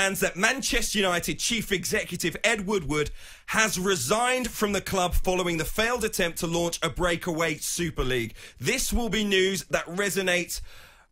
that Manchester United chief executive Ed Woodward has resigned from the club following the failed attempt to launch a breakaway Super League. This will be news that resonates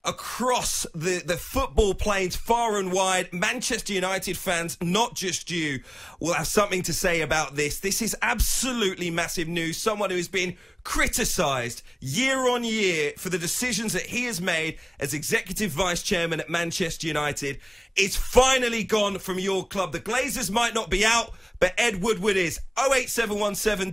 across the, the football plains far and wide. Manchester United fans, not just you, will have something to say about this. This is absolutely massive news. Someone who has been criticised year on year for the decisions that he has made as executive vice chairman at Manchester United is finally gone from your club. The Glazers might not be out, but Ed Woodward is. 08717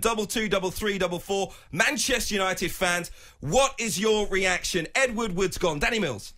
223344. Manchester United fans, what is your reaction? Ed Woodward's gone. Danny Mills.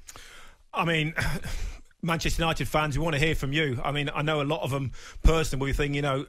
I mean, Manchester United fans, we want to hear from you. I mean, I know a lot of them personally will be thinking, you know,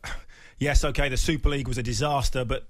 yes, okay, the Super League was a disaster, but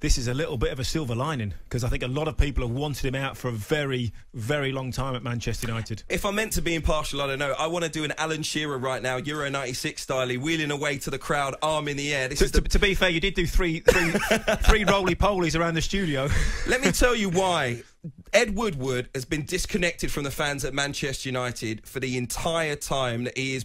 this is a little bit of a silver lining because I think a lot of people have wanted him out for a very, very long time at Manchester United. If I'm meant to be impartial, I don't know. I want to do an Alan Shearer right now, Euro 96 style, wheeling away to the crowd, arm in the air. To, the... to, to, be fair, you did do three, three, three roly polies around the studio. Let me tell you why. Ed Woodward has been disconnected from the fans at Manchester United for the entire time that he has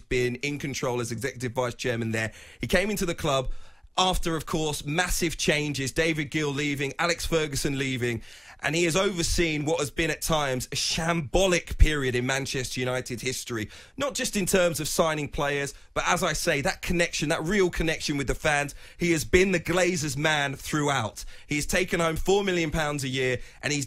been in control as executive vice chairman there. He came into the club after, of course, massive changes, David Gill leaving, Alex Ferguson leaving, and he has overseen what has been at times a shambolic period in Manchester United history. Not just in terms of signing players, but as I say, that connection, that real connection with the fans. He has been the Glazers man throughout. He's taken home £4 million a year, and he's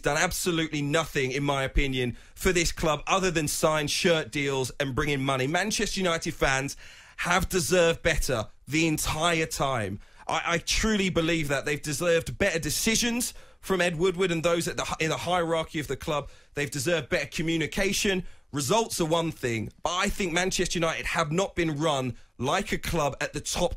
done absolutely nothing, in my opinion, for this club other than sign shirt deals and bring in money. Manchester United fans have deserved better the entire time. I, I truly believe that they've deserved better decisions from Ed Woodward and those at the, in the hierarchy of the club. They've deserved better communication. Results are one thing, but I think Manchester United have not been run like a club at the top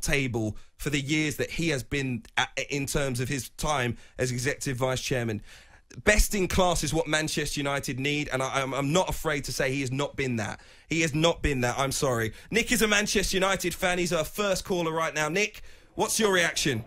table for the years that he has been at, in terms of his time as executive vice chairman best in class is what Manchester United need, and I, am not afraid to say he has not been that. He has not been that. I'm sorry. Nick is a Manchester United fan. He's our first caller right now. Nick, what's your reaction?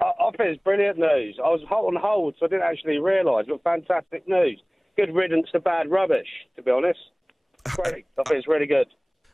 I think it's brilliant news. I was hot on hold, so I didn't actually realise, but fantastic news. Good riddance to bad rubbish, to be honest. Great. I think it's really good.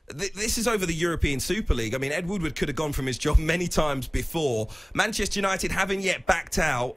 This is over the European Super League. I mean, Ed Woodward could have gone from his job many times before. Manchester United haven't yet backed out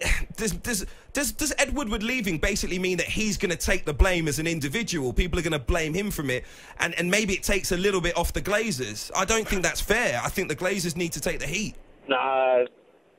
does, does, does, does Ed Woodward leaving basically mean that he's going to take the blame as an individual? People are going to blame him from it, and, and maybe it takes a little bit off the Glazers. I don't think that's fair. I think the Glazers need to take the heat. No,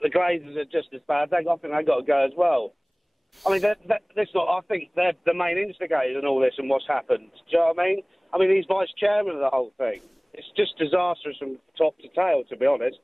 the Glazers are just as bad. They, I think they've got to go as well. I mean, they're, not, I think they're the main instigators in all this and what's happened. Do you know what I mean? I mean, he's vice chairman of the whole thing. It's just disastrous from top to tail, to be honest.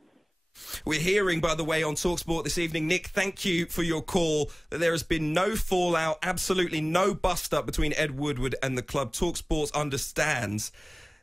We're hearing, by the way, on Talksport this evening, Nick, thank you for your call, that there has been no fallout, absolutely no bust up between Ed Woodward and the club. Talksport understands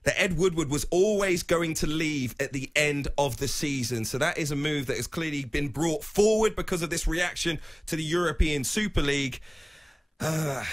that Ed Woodward was always going to leave at the end of the season. So that is a move that has clearly been brought forward because of this reaction to the European Super League. Uh,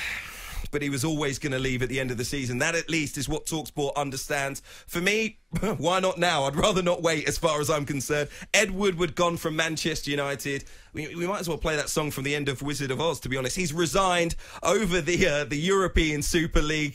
but he was always going to leave at the end of the season. That at least is what Talksport understands. For me, why not now? I'd rather not wait as far as I'm concerned. Ed Woodward gone from Manchester United. We, we might as well play that song from the end of Wizard of Oz, to be honest. He's resigned over the uh, the European Super League.